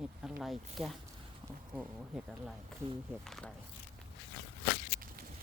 ห็ดอะไรจ๊ะโอ้โหเห็ดอะไรคือเห็ดอะไร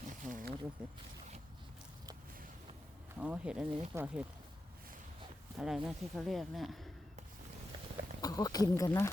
โอ้โหดูสิอ๋อเห็ดอันนี้ก็เห็ด อะไรนะที่เขาเรียกเนี่ยเขาก็กินกันนะ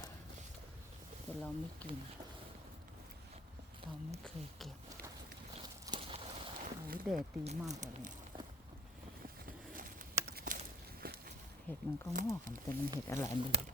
แต่เราไม่กิน เราไม่เคยเก็บโอ้ยแดดดีมากเลยเห็ดมันก็งอกแต่มันเห็ดอะไรไม่รู้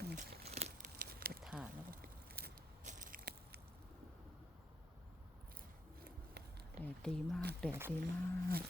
อืมไปถาดแล้วก็แดดดีมากแดดดีมาก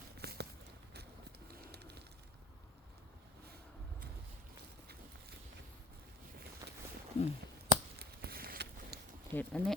เห็ดอันนี้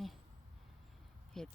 นี่เห็ด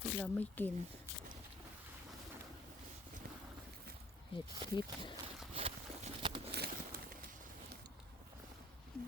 ที่เราไม่กิน เห็ดพิษ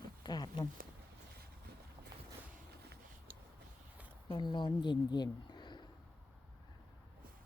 อากาศมันร้อนร้อนๆเย็นเย็นๆ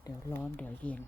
เดี๋ยวร้อนเดี๋ยวเย็น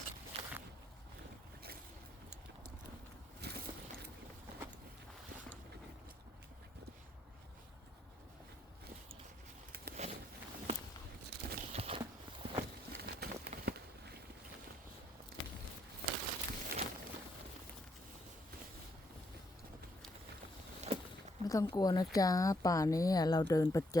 ไม่ต้องกลัวนะจ๊ะ ป่านี้เราเดินประจ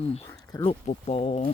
ำทะลุปุโปง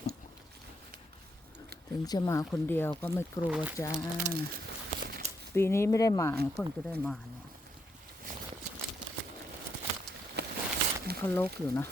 ถึงจะมาคนเดียวก็ไม่กลัวจ้า ปีนี้ไม่ได้มาเพิ่งจะได้มาเนี่ยเขาลกอยู่นะ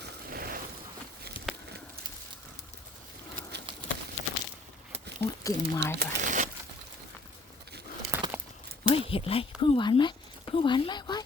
มุดเก่งไม้ไปเฮ้ยเห็ดอะไรพึ่งหวานไหมพึ่งหวานไหมไว้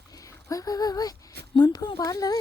ไว้ไว้ไว้เหมือนพึ่งหวานเลย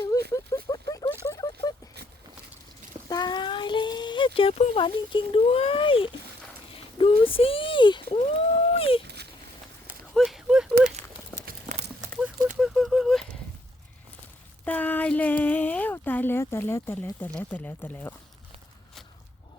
ตายเลยเจอพึ่งหวานจริง ๆ ด้วย ดูสิอุ้ยอุ้ยอุ้ยอุ้ยอุ้ยอุ้ยอุ้ยอุ้ยอุ้ยตายแล้วตายแล้วตายแล้วตายแล้วตายแล้วตายแล้วตายแล้ว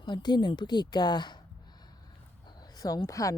วันที่หนึ่งพฤศจิกาสองพัน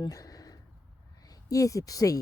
ยี่สิบสี่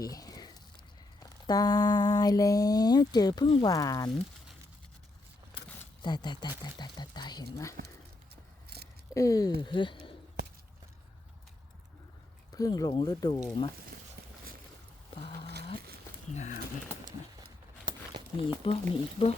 ตายแล้วเจอพึ่งหวานตายตายตายตายตายตายเห็นไหมเออ พึ่งหลงฤดูมาปาดงามมีอีกบ่มีอีกบ่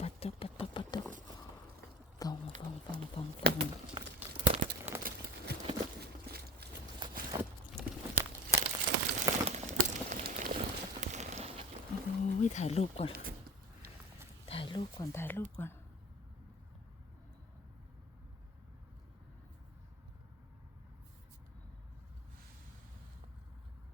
ปัดตกปัดตกปัดตกฟองฟองฟองฟองฟองโอ้ยถ่ายรูปก่อน ถ่ายรูปก่อน ถ่ายรูปก่อน